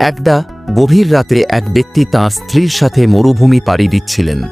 একটা গভীর রাতে এক ব্যক্তি তাঁর স্ত্রীর সাথে মরুভূমি পাড়ি দিচ্ছিলেন।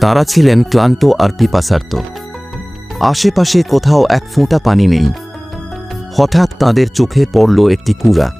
তারা ছিলেন ক্লান্ত আর পিপাসার্ত। আশেপাশে কোথাও এক ফোঁটা পানি নেই। হঠাৎ তাদের চোখে পড়ল একটি কুয়া।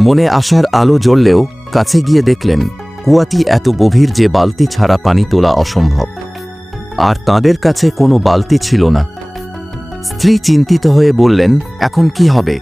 মনে আসার আলো জ্বললেও কাছে গিয়ে দেখলেন, কুয়াটি এত গভীর যে বালতি ছাড়া পানি তোলা অসম্ভব। আর তাদের কাছে কোনো বালতি ছিল না। স্ত্রী চিন্তিত হয়ে বললেন, এখন কি হবে?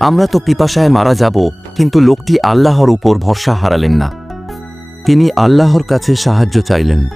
আমরা তো পিপাসায় মারা যাব কিন্তু লোকটি আল্লাহর উপর ভরসা হারালেন না। তিনি আল্লাহর কাছে সাহায্য চাইলেন।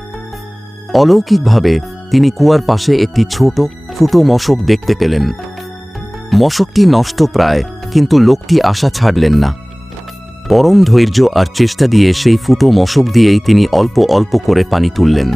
অলৌকিকভাবে তিনি কুয়ার পাশে একটি ছোট, ফুটো মশক দেখতে পেলেন। মশকটি নষ্ট প্রায়, কিন্তু লোকটি আশা ছাড়লেন না। পরম ধৈর্য আর চেষ্টা দিয়ে সেই ফুটো মশক দিয়েই তিনি অল্প অল্প করে পানি তুললেন।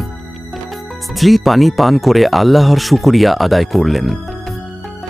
স্ত্রী পানি পান করে আল্লাহর শুকরিয়া আদায় করলেন।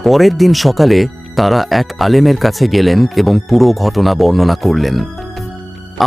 পরের দিন সকালে তারা এক আলেমের কাছে গেলেন এবং পুরো ঘটনা বর্ণনা করলেন।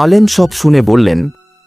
আলেম সব শুনে বললেন,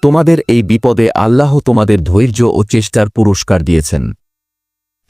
তোমাদের এই বিপদে আল্লাহ তোমাদের ধৈর্য ও চেষ্টার পুরস্কার দিয়েছেন।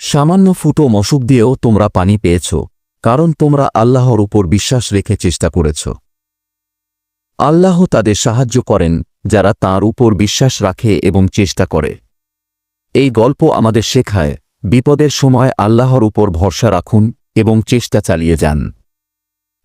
সামান্য ফুটো মশক দিয়েও তোমরা পানি পেয়েছ, কারণ তোমরা আল্লাহর উপর বিশ্বাস রেখে চেষ্টা করেছ। আল্লাহ তাদের সাহায্য করেন, যারা তার উপর বিশ্বাস রাখে এবং চেষ্টা করে। এই গল্প আমাদের শেখায়, বিপদের সময় আল্লাহর উপর ভরসা রাখুন এবং চেষ্টা চালিয়ে যান।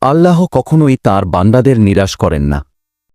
আল্লাহ কখনোই তার বান্দাদের নিরাশ করেন না।